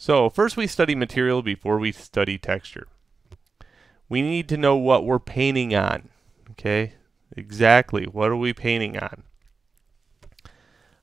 So first we study material before we study texture. We need to know what we're painting on. Okay, exactly what are we painting on?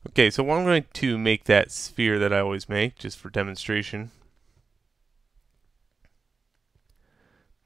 Okay, so I'm going to make that sphere that I always make just for demonstration.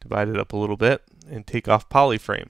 Divide it up a little bit and take off polyframe.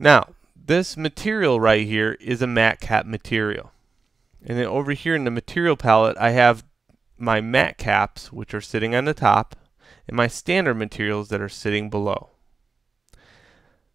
Now, this material right here is a MatCap material. And then over here in the material palette, I have my MatCaps, which are sitting on the top, and my standard materials that are sitting below.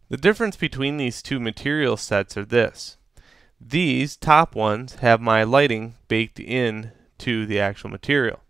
The difference between these two material sets are this. These top ones have my lighting baked in to the actual material.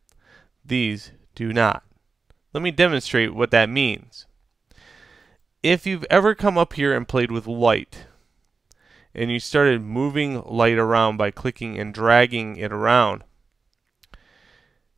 These do not. Let me demonstrate what that means. If you've ever come up here and played with light, and you started moving light around by clicking and dragging it around,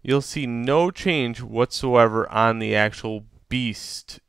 you'll see no change whatsoever on the actual beast,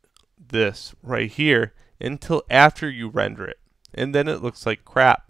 this right here, until after you render it. And then it looks like crap.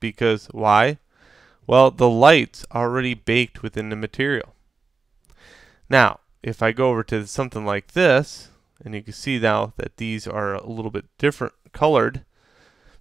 Because why? Well, the light's already baked within the material. Now, if I go over to something like this, and you can see now that these are a little bit different colored,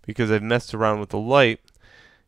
because I've messed around with the light.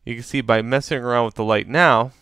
You can see by messing around with the light now,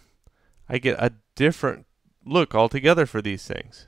I get a different look altogether for these things.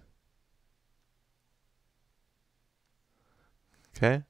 Okay,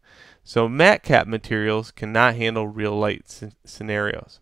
so MatCap materials cannot handle real light scenarios.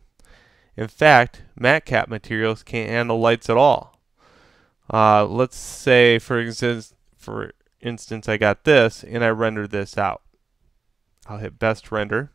In fact, MatCap materials can't handle lights at all. Uh, let's say, for instance, for instance, I got this and I render this out. I'll hit best render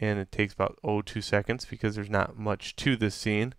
and it takes about oh two seconds because there's not much to this scene.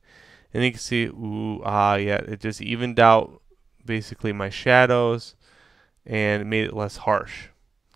And you can see ooh ah yeah it just evened out basically my shadows and made it less harsh.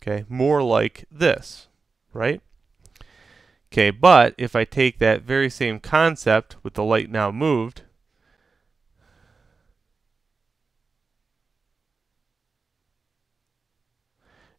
Okay more like this right? Okay but if I take that very same concept with the light now moved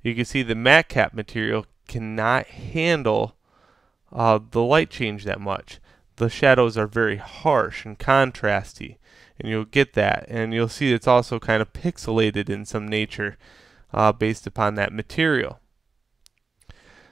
you can see the MatCap material cannot handle uh, the light change that much. The shadows are very harsh and contrasty, and you'll get that. And you'll see it's also kind of pixelated in some nature uh, based upon that material.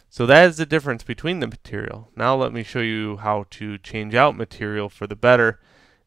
So that is the difference between the material. Now let me show you how to change out material for the better.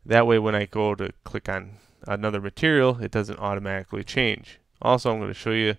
That way when I go to click on another material, it doesn't automatically change. Also, I'm going to show you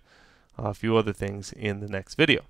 a few other things in the next video.